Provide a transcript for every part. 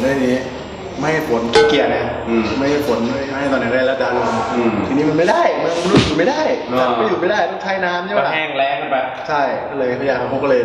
ไม่ให้ฝนขี้เกียจนะอืมไม่ให้ฝนไม่ให้ตอนไหนได้แล้วดันอืมทีนี้มันไม่ได้มันรู้อยู่ไม่ได้อ่าจัดไม่อยู่ไม่ได้ต้องใช้น้ำใช่ไหมก็แห้งแล้งกันไปใช่ก็เลยพยาเขาก็เลย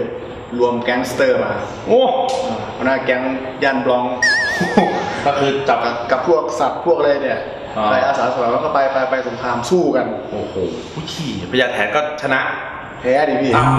รวมแก๊งสเตอร์มาโอ้อ่าหัวหน้าแก๊งยันบลอง ก็คือจับ กับกับพวกสัตว์พวกอะไรเนี่ยอ่าใครอาสาสมัครก็ไปไปไปสงครามสู้กัน โอ้โหผู้ขี่พญาแถนก็ชนะ แพ้ดิพี่อ้าว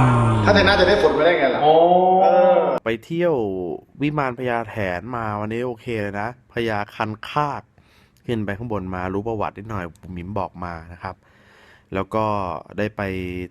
ถ้าชนะจะได้ฝนไปได้ไงล่ะโอ้เออ ไปเที่ยววิมานพญาแถนมาวันนี้โอเคเลยนะพญาคันคากขึ้นไปข้างบนมารู้ประวัตินิดหน่อยผมมิมบอกมานะครับ แล้วก็ได้ไป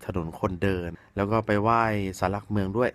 ถนนคนเดิน แล้วก็ไปไหว้สารหลักเมืองด้วย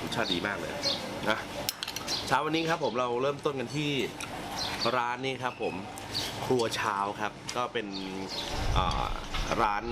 รสชาติดีมากเลยนะเช้าวันนี้ครับผมเราเริ่มต้นกันที่ร้านนี้ครับผม ครัวเช้าครับ ก็เป็นอ่าร้าน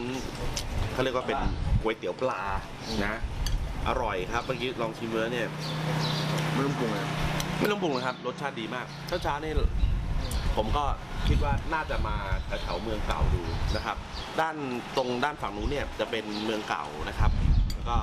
เขาเรียกว่าเป็นก๋วยเตี๋ยวปลานะ อร่อยครับเมื่อกี้ลองชิมเนื้อเนี่ยไม่ต้องปรุงเลยไม่ต้องปรุงนะครับ รสชาติดีมากเช้าเช้าๆนี่ผมก็คิดว่าน่าจะมาแถวๆเมืองเก่าดูนะครับ ด้านตรงด้านฝั่งนู้นเนี่ยจะเป็นเมืองเก่านะครับแล้วก็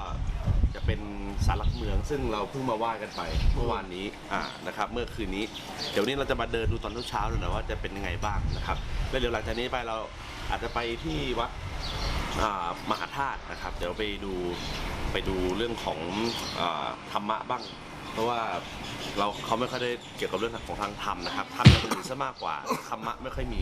จะเป็นสารหลักเมือง ซึ่งเราเพิ่งมาไหว้กันไปเมื่อวานนี้อ่านะครับ เมื่อคืนนี้ เดี๋ยวนี้เราจะมาเดินดูตอนเช้าๆดูหน่อยว่าจะเป็นยังไงบ้างนะครับแล้วเดี๋ยวหลังจากนี้ไปเราอาจจะไปที่วัดอ่ามหาธาตุนะครับ เดี๋ยวไปดูไปดูเรื่องของอาธรรมะบ้าง เพราะว่าเราเขาไม่ค่อยได้เกี่ยวกับเรื่องของทางธรรมนะครับธรรมจะเป็นซะมากกว่าธรรมะไม่ค่อยมี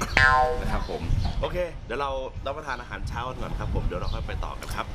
นะครับผมโอเค เดี๋ยวเรารับประทานอาหารเช้ากันก่อนครับผมเดี๋ยวเราค่อยไปต่อกันครับ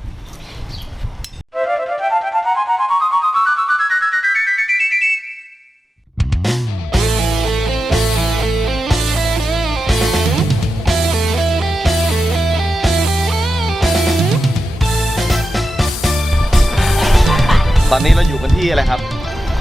ตอนนี้เราอยู่กันที่อะไรครับ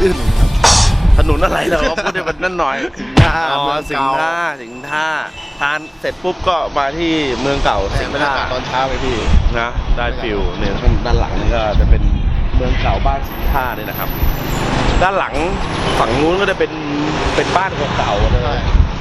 อื้อหนุนครับถนนอะไรเหรอพูดให้มันนั่นหน่อยสิงห์ท่าอ๋อเมืองสิงเก่าห์ท่าสิงห์ท่าทานเสร็จปุ๊บก็มาที่เมืองเก่าเห็สินงบรห์รยาท่ากาศตอนเช้าไปพี่นะได้ฟิลเนี่ยข้างด้านหลังนี่ก็จะเป็นเมืองเก่าบ้านสิงห์ท่าเนี่ยนะครับ ด้านหลังฝั่งนู้นก็จะเป็นเป็นบ้านเก่าๆเลยใช่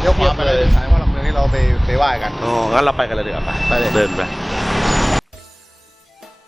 ยกความไปเลยสายว่าหลักเมืองที่เราไปไปไหว้กันอ๋องั้นเราไปกันเลยดีกว่าไปไปเลยเดินไป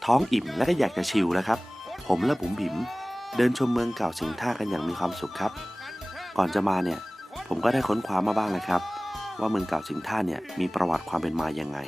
ท้องอิ่มและก็อยากจะชิลแล้วครับ ผมและบุ๋มบิ๋มเดินชมเมืองเก่าสิงห์ท่ากันอย่างมีความสุขครับ ก่อนจะมาเนี่ย ผมก็ได้ค้นคว้ามาบ้างนะครับ ว่าเมืองเก่าสิงห์ท่าเนี่ยมีประวัติความเป็นมายังไง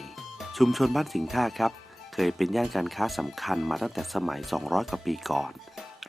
ชุมชนบ้านสิงห์ท่าครับ เคยเป็นย่านการค้าสำคัญมาตั้งแต่สมัย 200 กว่าปีก่อน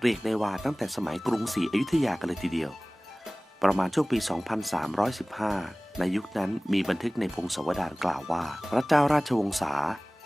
เรียกได้ว่าตั้งแต่สมัยกรุงศรีอยุธยากันเลยทีเดียว ประมาณช่วงปี 2315 ในยุคนั้นมีบันทึกในพงศาวดารกล่าวว่า พระเจ้าราชวงศ์สา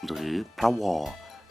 หรือพระวอ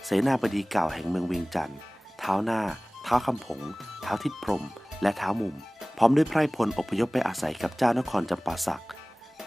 เสนาบดีเก่าแห่งเมืองเวียงจันทร์ เท้าหน้า เท้าคำผง เท้าทิดพรม และเท้ามุม พร้อมด้วยไพร่พลอพยพไปอาศัยกับเจ้านครจำปาสัก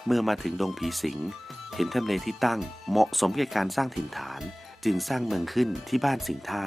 เมื่อมาถึงดงผีสิง เห็นทำเลที่ตั้งเหมาะสมแก่การสร้างถิ่นฐาน จึงสร้างเมืองขึ้นที่บ้านสิงท่า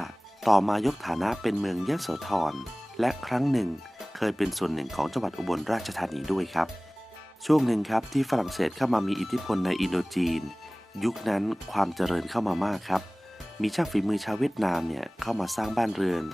ต่อมายกฐานะเป็นเมืองยโสธร และครั้งหนึ่งเคยเป็นส่วนหนึ่งของจังหวัดอุบลราชธานีด้วยครับ ช่วงหนึ่งครับที่ฝรั่งเศสเข้ามามีอิทธิพลในอินโดจีน ยุคนั้นความเจริญเข้ามามากครับ มีช่างฝีมือชาวเวียดนามเนี่ยเข้ามาสร้างบ้านเรือน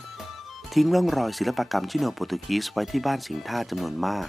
ทิ้งร่องรอยศิลปกรรมชิโนโปรตุกีสไว้ที่บ้านสิงห์ท่าจำนวนมาก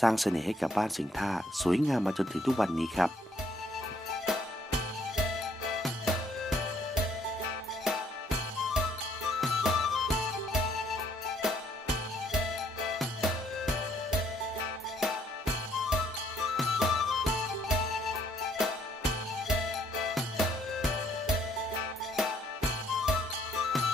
สร้างเสน่ห์ให้กับบ้านสิงห์ท่าสวยงามมาจนถึงทุกวันนี้ครับ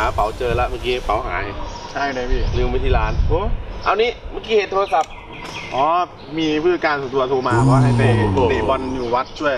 ากระเป๋าเจอแล้วเมื่อกี้กระเป๋าหาย ใช่เลยพี่ ลืมไปที่ร้านโอ้เอานี้เมื่อกี้เห็นโทรศัพท์ อ๋อ มีผู้จัดการส่วนตัวโทรมาว่าให้ไปโอ้โห เตะบอลอยู่วัดช่วย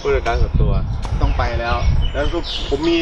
ผู้จัดการส่วนตัว ต้องไปแล้ว แล้วก็ผมมี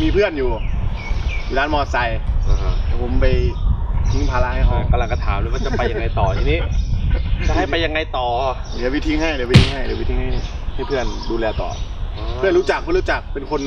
มีเพื่อนอยู่อยู่ร้านมอไซค์อ่าฮะเดี๋ยวผมไปทิ้งภาระให้เขากำลังกระถามเลยว่าจะไปยังไงต่อทีนี้ จะให้ไปยังไงต่อเดี๋ยวไปทิ้งให้เดี๋ยวไปทิ้งให้เดี๋ยวไปทิ้งให้ให้เพื่อนดูแลต่อ เพื่อนรู้จักเพื่อนรู้จักเป็นคน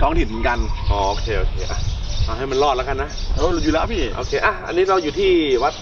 ท้องถิ่นเหมือนกันอ๋อโอเคโอเคอะเอาให้มันรอดแล้วกันนะเอออยู่แล้วพี่โอเคอะอันนี้เราอยู่ที่วัด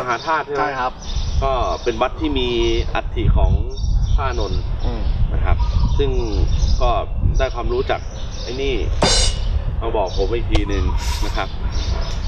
มหาธาตุใช่ไหมใช่ครับ ก็เป็นวัดที่มีอัฐิของพระอานนท์อืมนะครับ ซึ่งก็ได้ความรู้จากไอ้นี่มาบอกผมอีกทีหนึ่งนะครับ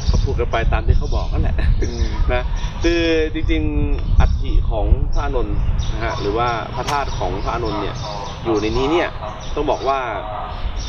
เขาพูดกันไปตามที่เขาบอกนั่นแหละ อืม นะคือจริงๆอัฐิของพระอานนท์นะฮะหรือว่าพระธาตุของพระอานนท์เนี่ยอยู่ในนี้เนี่ยต้องบอกว่า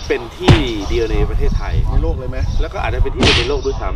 เป็นที่เดียวในประเทศไทย ในโลกเลยไหมแล้วก็อาจจะเป็นที่เดียวในโลกด้วยซ้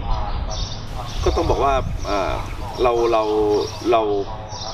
ำก็ต้องบอกว่าเอ่อเราเราเรา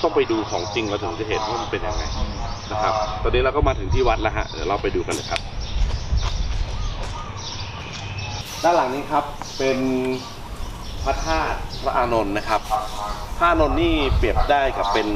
ต้องไปดูของจริงเราถึงจะเห็นว่ามันเป็นยังไงนะครับ ตอนนี้เราก็มาถึงที่วัดแล้วฮะเดี๋ยวเราไปดูกันเลยครับ ด้านหลังนี้ครับเป็นพระธาตุพระอานนท์นะครับ พระอานนท์นี่เปรียบได้กับเป็น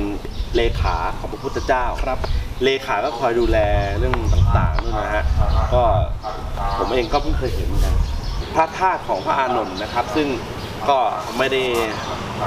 เลขาของพระพุทธเจ้าครับ เลขาก็คอยดูแลเรื่องต่างๆนู่นนะฮะก็ผมเองก็เพิ่งเคยเห็นเหมือนกันพระธาตุของพระอานนท์นะครับ ซึ่งก็ไม่ได้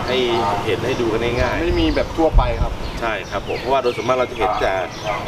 ให้เห็นให้ดูกันง่ายไม่มีแบบทั่วไปครับๆใช่ครับผมเพราะว่าโดยส่วนมากเราจะเห็นแต่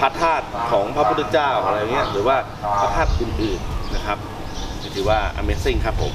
พระธาตุของพระพุทธเจ้าอะไรเงี้ยหรือว่าพระธาตุอื่นๆนะครับถือว่า Amazing ครับผม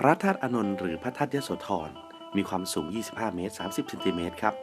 พระธาตุอานนท์หรือพระธาตุยโสธร มีความสูง 25 เมตร 30เซนติเมตรครับ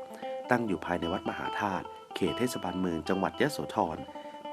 ตั้งอยู่ภายในวัดมหาธาตุ เขตเทศบาลเมืองจังหวัดยะโสธร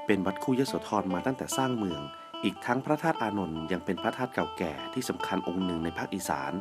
เป็นวัดคู่ยะโสธรมาตั้งแต่สร้างเมือง อีกทั้งพระธาตุอานนท์ยังเป็นพระธาตุเก่าแก่ที่สำคัญองค์หนึ่งในภาคอีสาน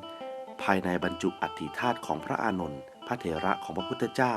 ภายในบรรจุอัฐิธาตุของพระอานนท์ พระเถระของพระพุทธเจ้า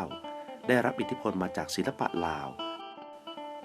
ได้รับอิทธิพลมาจากศิลปะลาว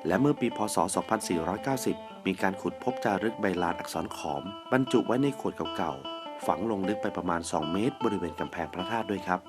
และเมื่อปีพศ 2490 มีการขุดพบจารึกใบลานอักษรขอม บรรจุไว้ในขวดเก่าๆ ฝังลงลึกไปประมาณ 2 เมตร บริเวณกำแพงพระธาตุด้วยครับ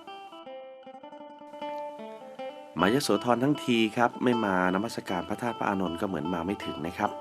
มายโสธรทั้งทีครับ ไม่มานมัสการพระธาตุพระอานนท์ก็เหมือนมาไม่ถึงนะครับ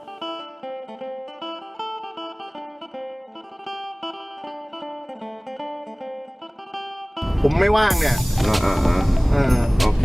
ผมไม่ว่างเนี่ยอ่าอ่าอ่าเออโอเค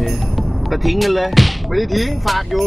ก็ทิ้งกันเลย ไม่ได้ทิ้งฝากอยู่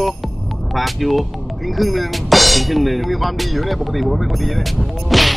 ฝากอยู่ ทิ้งครึ่งหนึ่งทิ้งครึ่งหนึ่งยังมีความดีอยู่เนี่ยปกติผมก็เป็นคนดีเนี่ยใช่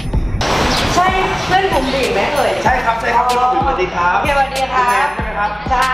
เพื่อนกลุ่มบีไหมเอ่ยใช่ครับใช่ครับคุณสวัสดีครับโอเสวัสดีครับใช่ไหมครับใช่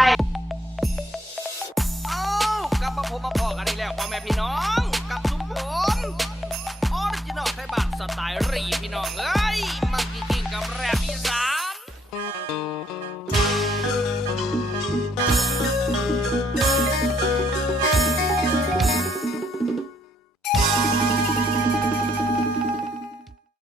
กับมพบมาพอกันอีกแล้วพ่อแม่พี่น้อง กับซุ้มผมออริจินอลไทยบ้านสไตล์รีพี่น้องเอ้